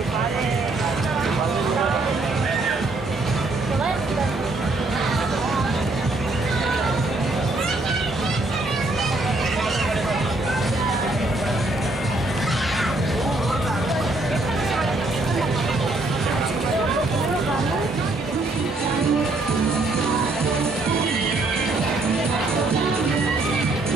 Thank you.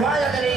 Try it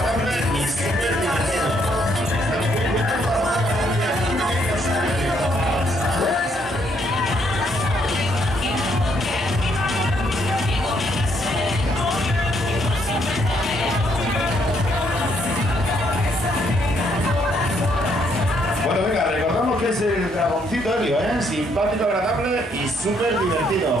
simpático, agradable y súper divertido.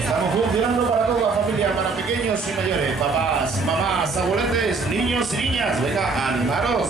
Estamos funcionando para toda la familia, para pequeños y mayores, papás, mamás, abueletes, niños y niñas. Venga, animaros.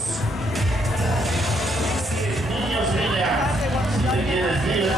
Niños y niñas, te quieres divertir,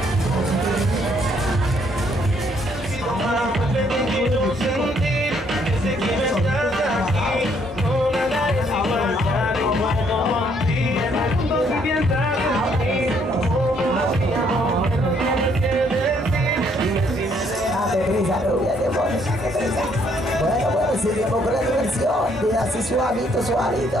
suavito, suavito,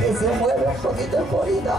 que se mueve un poquito el colito.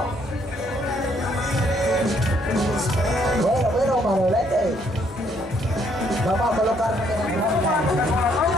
Bueno, bueno, Manolete, vamos a colocar...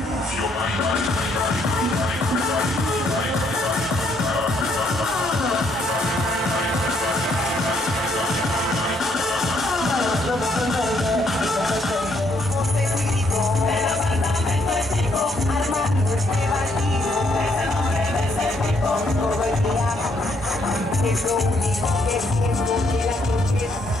es lo único que siento de la confianza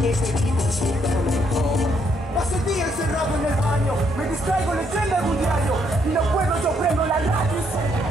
que seguimos siendo mejor. Paso el día encerrado en el baño, me distraigo leyendo algún diario y no puedo, yo prendo la radio. Graba,